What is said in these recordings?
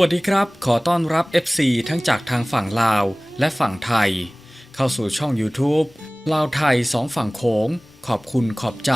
วัสดีครับ ขอต้อนรับ FC ทั้งจากทางฝั่งลาวและฝั่งไทย เข้าสู่ช่อง YouTube ลาวไทยสองฝั่งโขง ขอบคุณขอบใจ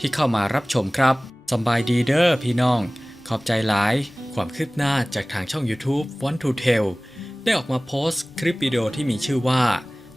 ที่เข้ามารับชมครับสบายดีเด้อพี่น้อง ขอบใจหลาย ความคืบหน้าจากทางช่อง YouTube Want to Tell ได้ออกมาโพสต์คลิปวิดีโอที่มีชื่อว่า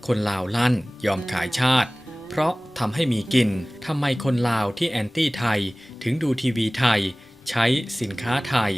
คนลาวลั่นยอมขายชาติ เพราะทำให้มีกินทำไมคนลาวที่แอนตี้ไทยถึงดูทีวีไทย ใช้สินค้าไทย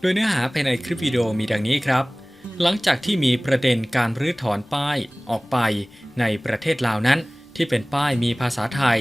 โดยเนื้อหาภายในคลิปวิดีโอมีดังนี้ครับ หลังจากที่มีประเด็นการรื้อถอนป้ายออกไปในประเทศลาวนั้น ที่เป็นป้ายมีภาษาไทย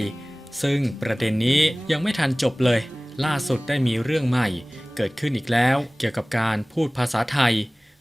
ซึ่งประเด็นนี้ยังไม่ทันจบเลย ล่าสุดได้มีเรื่องใหม่ เกิดขึ้นอีกแล้ว เกี่ยวกับการพูดภาษาไทย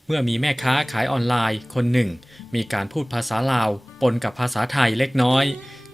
เมื่อมีแม่ค้าขายออนไลน์คนหนึ่ง มีการพูดภาษาลาวปนกับภาษาไทยเล็กน้อย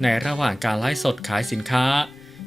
ในระหว่างการไลฟ์สดขายสินค้า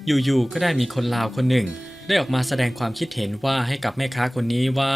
อยู่ๆก็ได้มีคนลาวคนหนึ่ง ได้ออกมาแสดงความคิดเห็นว่าให้กับแม่ค้าคนนี้ว่า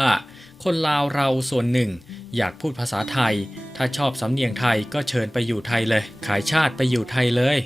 คนลาวเราส่วนหนึ่ง อยากพูดภาษาไทย ถ้าชอบสำเนียงไทยก็เชิญไปอยู่ไทยเลย ขายชาติไปอยู่ไทยเลย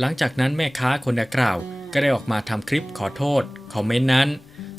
หลังจากนั้นแม่ค้าคนดังกล่าว ก็ได้ออกมาทำคลิปขอโทษคอมเมนต์นั้น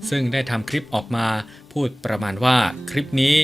ซึ่งได้ทำคลิปออกมาพูดประมาณว่าคลิปนี้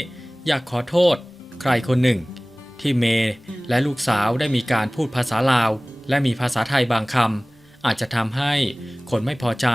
อยากขอโทษ ใครคนหนึ่ง ที่เมย์และลูกสาวได้มีการพูดภาษาลาว และมีภาษาไทยบางคำอาจจะทำให้คนไม่พอใจ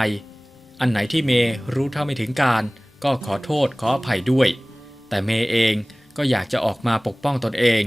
อันไหนที่เมย์รู้เท่าไม่ถึงการ ก็ขอโทษขออภัยด้วย แต่เมย์เองก็อยากจะออกมาปกป้องตนเอง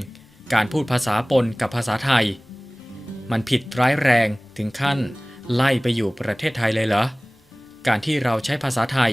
การพูดภาษาปนกับภาษาไทย มันผิดร้ายแรงถึงขั้น ไล่ไปอยู่ประเทศไทยเลยเหรอ การที่เราใช้ภาษาไทย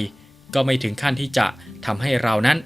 ก็ไม่ถึงขั้นที่จะทำให้เรานั้น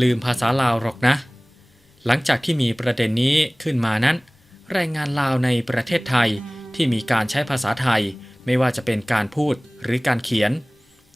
ลืมภาษาลาวหรอกนะ หลังจากที่มีประเด็นนี้ขึ้นมานั้น แรงงานลาวในประเทศไทยที่มีการใช้ภาษาไทย ไม่ว่าจะเป็นการพูดหรือการเขียน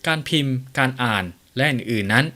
การพิมพ์ การอ่านและอื่นๆนั้น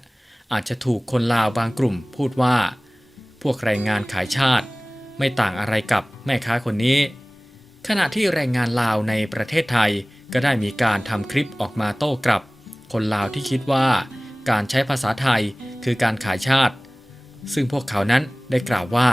อาจจะถูกคนลาวบางกลุ่มพูดว่า พวกแรงงานขายชาติ ไม่ต่างอะไรกับแม่ค้าคนนี้ ขณะที่แรงงานลาวในประเทศไทยก็ได้มีการทำคลิปออกมาโต้กลับ คนลาวที่คิดว่า การใช้ภาษาไทยคือการขายชาติ ซึ่งพวกเขานั้นได้กล่าวว่า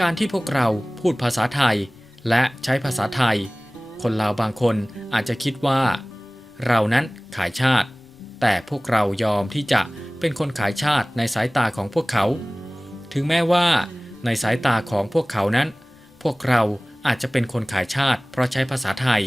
การที่พวกเราพูดภาษาไทย และใช้ภาษาไทย คนลาวบางคนอาจจะคิดว่า เรานั้นขายชาติ แต่พวกเรายอมที่จะเป็นคนขายชาติในสายตาของพวกเขา ถึงแม้ว่าในสายตาของพวกเขานั้น พวกเราอาจจะเป็นคนขายชาติ เพราะใช้ภาษาไทย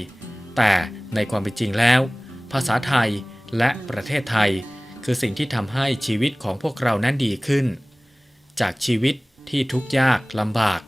แต่ในความเป็นจริงแล้ว ภาษาไทยและประเทศไทย คือสิ่งที่ทำให้ชีวิตของพวกเรานั้นดีขึ้น จากชีวิตที่ทุกข์ยากลำบาก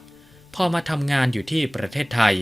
พอมาทำงานอยู่ที่ประเทศไทย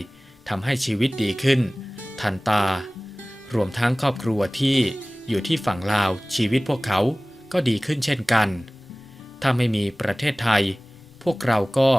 ทำให้ชีวิตดีขึ้น ทันตา รวมทั้งครอบครัวที่อยู่ที่ฝั่งลาวชีวิตพวกเขาก็ดีขึ้นเช่นกัน ถ้าไม่มีประเทศไทย พวกเราก็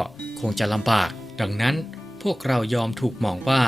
คงจะลำบาก ดังนั้นพวกเรายอมถูกมองว่า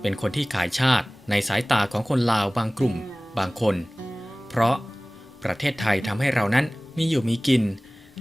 เป็นคนที่ขายชาติในสายตาของคนลาวบางกลุ่มบางคน เพราะประเทศไทยทำให้เรานั้นมีอยู่มีกิน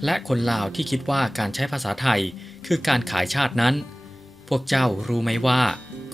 และคนลาวที่คิดว่าการใช้ภาษาไทยคือการขายชาตินั้น พวกเจ้ารู้ไหมว่า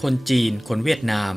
คนจีน คนเวียดนาม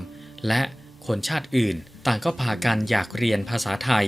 และคนชาติอื่น ต่างก็พากันอยากเรียนภาษาไทย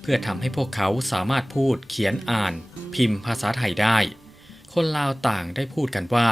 เพื่อทำให้พวกเขาสามารถพูดเขียนอ่าน พิมพ์ภาษาไทยได้ คนลาวต่างได้พูดกันว่า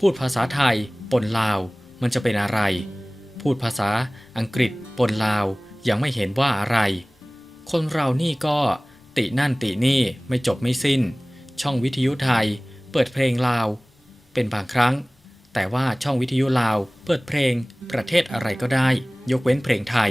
พูดภาษาไทยปนลาวมันจะเป็นอะไร พูดภาษาอังกฤษปนลาวยังไม่เห็นว่าอะไร คนเรานี่ก็ตินั่นตินี่ไม่จบไม่สิ้น ช่องวิทยุไทย เปิดเพลงลาว เป็นบางครั้ง แต่ว่าช่องวิทยุลาวเปิดเพลง ประเทศอะไรก็ได้ ยกเว้นเพลงไทย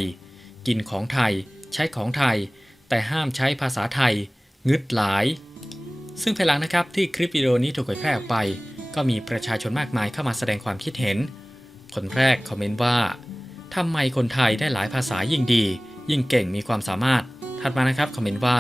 กินของไทย ใช้ของไทย แต่ห้ามใช้ภาษาไทย งึดหลาย ซึ่งภายหลังนะครับที่คลิปวิดีโอนี้ถูกเผยแพร่ออกไป ก็มีประชาชนมากมายเข้ามาแสดงความคิดเห็น คนแรกคอมเมนต์ว่าทำไมคนไทยได้หลายภาษายิ่งดี ยิ่งเก่งมีความสามารถ ถัดมานะครับคอมเมนต์ว่า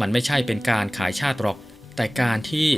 มันไม่ใช่เป็นการขายชาติหรอก แต่การที่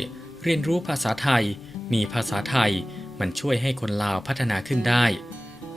เรียนรู้ภาษาไทย มีภาษาไทย มันช่วยให้คนลาวพัฒนาขึ้นได้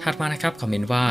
ถัดมานะครับคอมเมนต์ว่า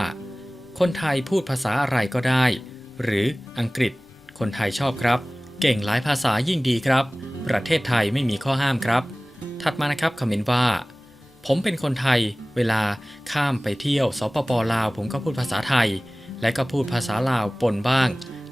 คนไทยพูดภาษาอะไรก็ได้ หรืออังกฤษ คนไทยชอบครับ เก่งหลายภาษายิ่งดีครับ ประเทศไทยไม่มีข้อห้ามครับ ถัดมานะครับคอมเมนต์ว่า ผมเป็นคนไทย เวลาข้ามไปเที่ยวสปปลาว ผมก็พูดภาษาไทย และก็พูดภาษาลาวปนบ้าง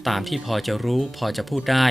ตามที่พอจะรู้พอจะพูดได้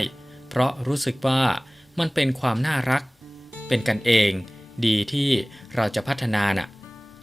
เพราะรู้สึกว่ามันเป็นความน่ารัก เป็นกันเอง ดีที่เราจะพัฒนาน่ะ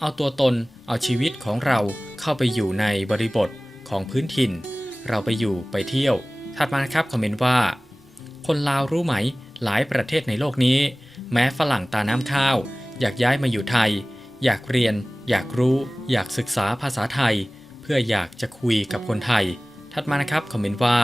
เอาตัวตน เอาชีวิตของเราเข้าไปอยู่ในบริบทของพื้นถิ่น เราไปอยู่ไปเที่ยว ถัดมาครับคอมเมนต์ว่า คนลาวรู้ไหม หลายประเทศในโลกนี้ แม้ฝรั่งตาน้ำข้าว อยากย้ายมาอยู่ไทย อยากเรียน อยากรู้ อยากศึกษาภาษาไทย เพื่ออยากจะคุยกับคนไทย ถัดมานะครับคอมเมนต์ว่า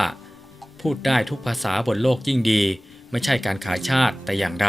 พูดได้ทุกภาษาบนโลกยิ่งดี ไม่ใช่การขายชาติแต่อย่างใด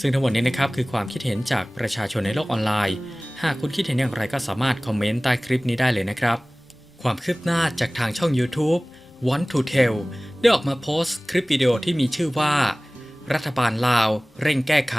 ซึ่งทั้งหมดนี้นะครับคือความคิดเห็นจากประชาชนในโลกออนไลน์ หากคุณคิดเห็นอย่างไรก็สามารถคอมเมนต์ใต้คลิปนี้ได้เลยนะครับ ความคืบหน้าจากทางช่อง YouTube Want to Tell ได้ออกมาโพสต์คลิปวิดีโอที่มีชื่อว่า รัฐบาลลาว เร่งแก้ไข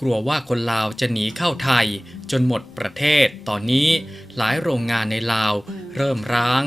กลัวว่าคนลาวจะหนีเข้าไทย จนหมดประเทศ ตอนนี้หลายโรงงานในลาว เริ่มร้าง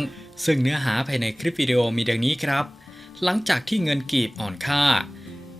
ซึ่งเนื้อหาภายในคลิปวิดีโอมีดังนี้ครับ หลังจากที่เงินกีบอ่อนค่า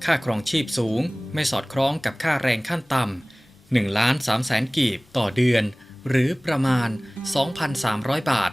ค่าครองชีพสูง ไม่สอดคล้องกับค่าแรงขั้นต่ำ1ล้าน3แสนกีบต่อเดือน หรือประมาณ 2,300 บาท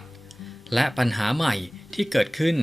และปัญหาใหม่ที่เกิดขึ้น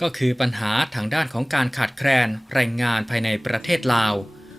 ก็คือปัญหาทางด้านของการขาดแคลนแรงงานภายในประเทศลาว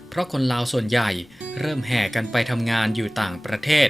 เพราะคนลาวส่วนใหญ่เริ่มแห่กันไปทำงานอยู่ต่างประเทศ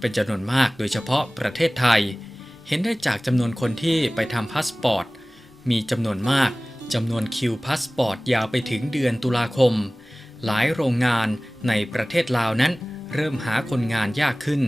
เป็นจำนวนมากโดยเฉพาะประเทศไทย เห็นได้จากจำนวนคนที่ไปทำพาสปอร์ตมีจำนวนมาก จำนวนคิวพาสปอร์ตยาวไปถึงเดือนตุลาคม หลายโรงงานในประเทศลาวนั้น เริ่มหาคนงานยากขึ้น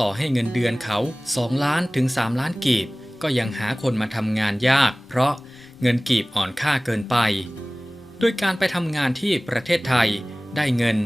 ต่อให้เงินเดือนเขา 2 ล้านถึง 3 ล้านกีบ ก็ยังหาคนมาทำงานยาก เพราะเงินกีบอ่อนค่าเกินไป โดยการไปทำงานที่ประเทศไทยได้เงิน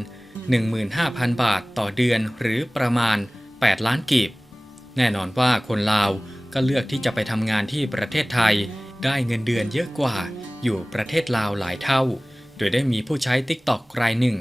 15,000 บาทต่อเดือนหรือประมาณ 8 ล้านกีบ แน่นอนว่าคนลาวก็เลือกที่จะไปทำงานที่ประเทศไทย ได้เงินเดือนเยอะกว่าอยู่ประเทศลาวหลายเท่า โดยได้มีผู้ใช้ TikTok รายหนึ่ง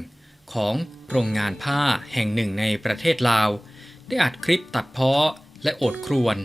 ของโรงงานผ้าแห่งหนึ่งในประเทศลาว ได้อัดคลิปตัดเพ้อและโอดครวญ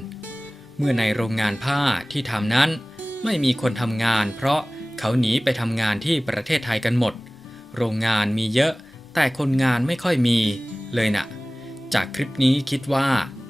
เมื่อในโรงงานผ้าที่ทำนั้นไม่มีคนทำงาน เพราะเขาหนีไปทำงานที่ประเทศไทยกันหมด โรงงานมีเยอะแต่คนงานไม่ค่อยมีเลยน่ะ จากคลิปนี้คิดว่า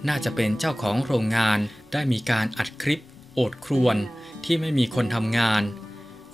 น่าจะเป็นเจ้าของโรงงานได้มีการอัดคลิป โอดครวญที่ไม่มีคนทำงาน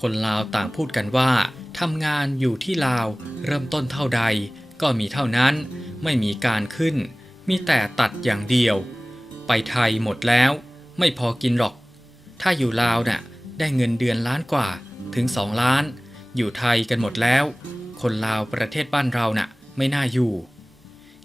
คนลาวต่างพูดกันว่าทำงานอยู่ที่ลาวเริ่มต้นเท่าใด ก็มีเท่านั้น ไม่มีการขึ้น มีแต่ตัดอย่างเดียว ไปไทยหมดแล้ว ไม่พอกินหรอก ถ้าอยู่ลาวน่ะได้เงินเดือนล้านกว่าถึง2ล้าน อยู่ไทยกันหมดแล้ว คนลาวประเทศบ้านเราน่ะไม่น่าอยู่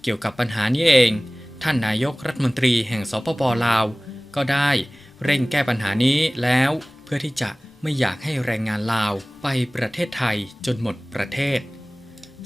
เกี่ยวกับปัญหานี้เอง ท่านนายกรัฐมนตรีแห่งสปปลาวก็ได้ เร่งแก้ปัญหานี้แล้วเพื่อที่จะไม่อยากให้แรงงานลาวไปประเทศไทยจนหมดประเทศ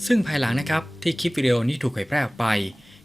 ซึ่งภายหลังนะครับที่คลิปวิดีโอนี้ถูกเผยแพร่ออกไป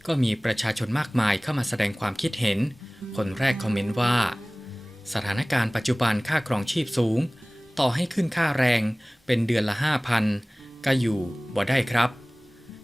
ก็มีประชาชนมากมายเข้ามาแสดงความคิดเห็น คนแรกคอมเมนต์ว่า สถานการณ์ปัจจุบันค่าครองชีพสูง ต่อให้ขึ้นค่าแรงเป็นเดือนละ 5,000 ก็อยู่บ่ได้ครับ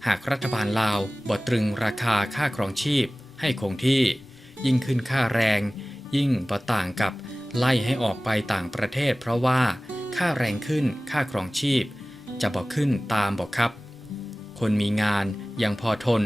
หากรัฐบาลลาวบ่ตรึงราคาค่าครองชีพให้คงที่ ยิ่งขึ้นค่าแรง ยิ่งบ่ต่างกับไล่ให้ออกไปต่างประเทศ เพราะว่าค่าแรงขึ้นค่าครองชีพ จะบ่ขึ้นตามบ่ครับ คนมีงานยังพอทน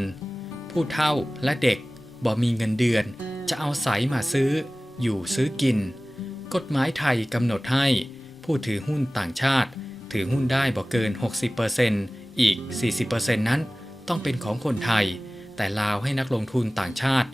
ผู้เฒ่าและเด็กบ่มีเงินเดือน จะเอาใสมาซื้อ อยู่ซื้อกิน กฎหมายไทยกำหนดให้ ผู้ถือหุ้นต่างชาติ ถือหุ้นได้บ่เกิน 60%อีก 40%นั้นต้องเป็นของคนไทย แต่ลาวให้นักลงทุนต่างชาติ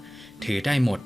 ถือได้หมด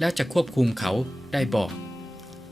แล้วจะควบคุมเขาได้บอก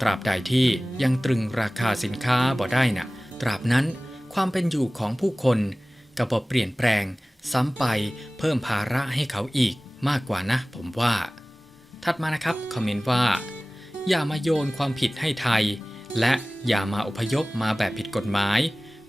ตราบใดที่ยังตรึงราคาสินค้าบ่ได้น่ะ ตราบนั้นความเป็นอยู่ของผู้คนกระบบเปลี่ยนแปลง ซ้ำไปเพิ่มภาระให้เขาอีกมากกว่านะ ผมว่า ถัดมานะครับคอมเมนต์ว่า อย่ามาโยนความผิดให้ไทย และอย่ามาอพยพมาแบบผิดกฎหมาย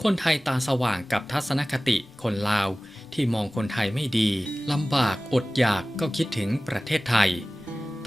คนไทยตาสว่างกับทัศนคติคนลาว ที่มองคนไทยไม่ดีลำบากอดอยากก็คิดถึงประเทศไทย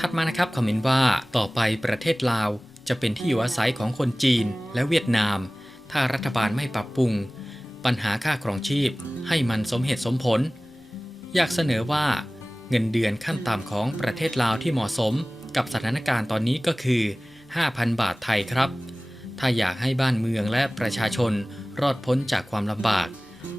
ถัดมานะครับคอมเมนต์ว่าต่อไปประเทศลาว จะเป็นที่อยู่อาศัยของคนจีนและเวียดนาม ถ้ารัฐบาลไม่ปรับปรุง ปัญหาค่าครองชีพ ให้มันสมเหตุสมผล อยากเสนอว่า เงินเดือนขั้นต่ำของประเทศลาวที่เหมาะสมกับสถานการณ์ตอนนี้ก็คือ 5,000 บาทไทยครับ ถ้าอยากให้บ้านเมืองและประชาชนรอดพ้นจากความลำบาก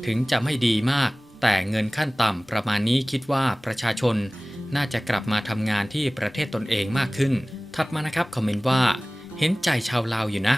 ถึงจะไม่ดีมาก แต่เงินขั้นต่ำประมาณนี้คิดว่าประชาชน น่าจะกลับมาทำงานที่ประเทศตนเองมากขึ้น ถัดมานะครับคอมเมนต์ว่า เห็นใจชาวลาวอยู่นะ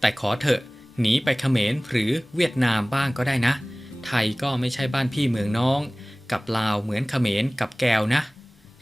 แต่ขอเถอะหนีไปเขมรหรือเวียดนามบ้างก็ได้นะ ไทยก็ไม่ใช่บ้านพี่เมืองน้อง กับลาวเหมือนเขมรกับแกวนะ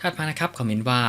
ถัดมานะครับคอมเมนต์ว่า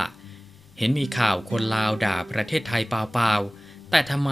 เห็นมีข่าวคนลาวด่าประเทศไทยเปล่าๆแต่ทำไม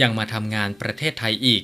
ยังมาทำงานประเทศไทยอีก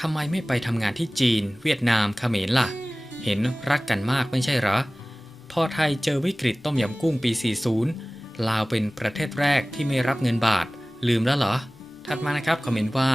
ทำไมไม่ไปทำงานที่จีน เวียดนามเขมรล่ะ เห็นรักกันมากไม่ใช่เหรอ พอไทยเจอวิกฤตต้มยำกุ้งปี 40 ลาวเป็นประเทศแรกที่ไม่รับเงินบาท ลืมแล้วเหรอ ถัดมานะครับคอมเมนต์ว่า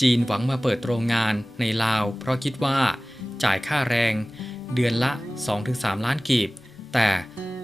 จีนหวังมาเปิดโรงงานในลาว เพราะคิดว่าจ่ายค่าแรง เดือนละ 2-3 ล้านกีบ แต่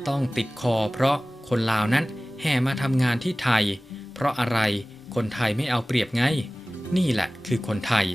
ต้องติดคอเพราะคนลาวนั้นแห่มาทำงานที่ไทย เพราะอะไรคนไทยไม่เอาเปรียบไง นี่แหละคือคนไทย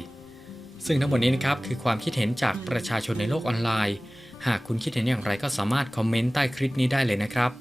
ซึ่งทั้งหมดนี้นะครับคือความคิดเห็นจากประชาชนในโลกออนไลน์ หากคุณคิดเห็นอย่างไรก็สามารถคอมเมนต์ใต้คลิปนี้ได้เลยนะครับ